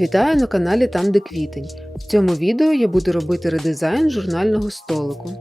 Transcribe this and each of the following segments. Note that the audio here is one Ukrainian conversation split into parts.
Вітаю на каналі Там де квітень. В цьому відео я буду робити редизайн журнального столику.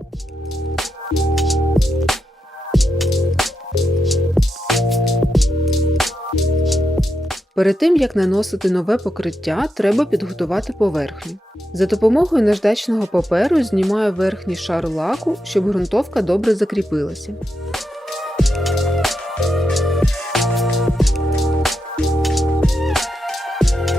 Перед тим як наносити нове покриття, треба підготувати поверхню. За допомогою наждачного паперу знімаю верхній шар лаку, щоб ґрунтовка добре закріпилася.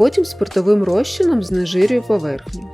Потім спиртовим розчином знежирюю поверхню.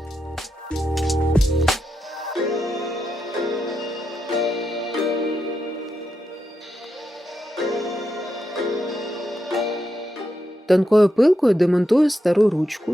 Тонкою пилкою демонтую стару ручку.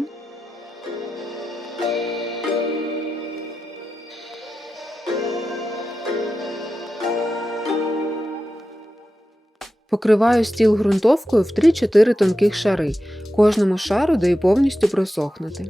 Покриваю стіл ґрунтовкою в 3-4 тонких шари. Кожному шару даю повністю просохнути.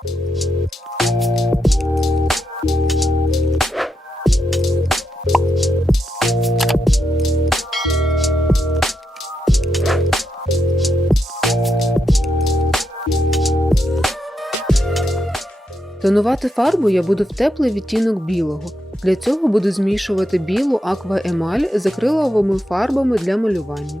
Тонувати фарбу я буду в теплий відтінок білого. Для цього буду змішувати білу акваемаль з акриловими фарбами для малювання.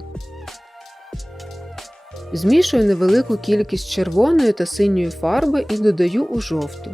Змішую невелику кількість червоної та синьої фарби і додаю у жовту.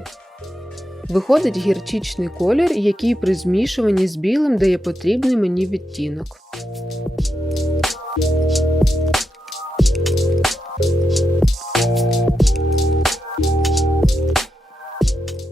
Виходить гірчичний колір, який при змішуванні з білим дає потрібний мені відтінок.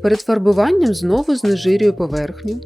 Перед фарбуванням знову знежирюю поверхню.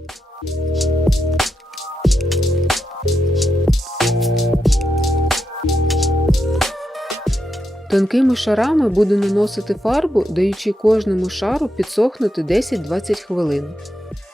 Тонкими шарами буду наносити фарбу, даючи кожному шару підсохнути 10-20 хвилин.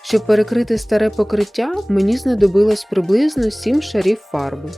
Щоб перекрити старе покриття, мені знадобилось приблизно 7 шарів фарби.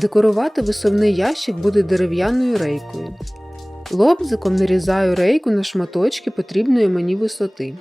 Декорувати висувний ящик буде дерев'яною рейкою. Лобзиком нарізаю рейку на шматочки потрібної мені висоти.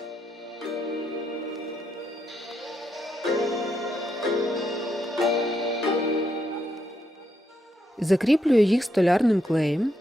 Закріплюю їх столярним клеєм.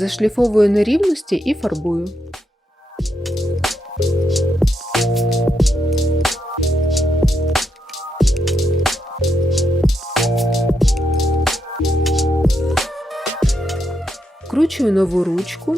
Зашліфовую нерівності і фарбую. Вкручую нову ручку.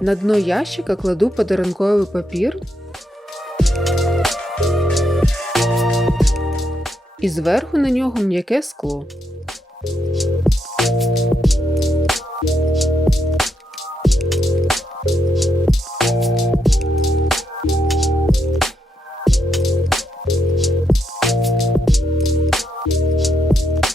На дно ящика кладу подарунковий папір і зверху на нього м'яке скло.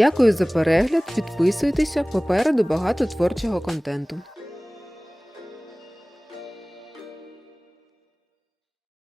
Дякую за перегляд, підписуйтеся, попереду багато творчого контенту.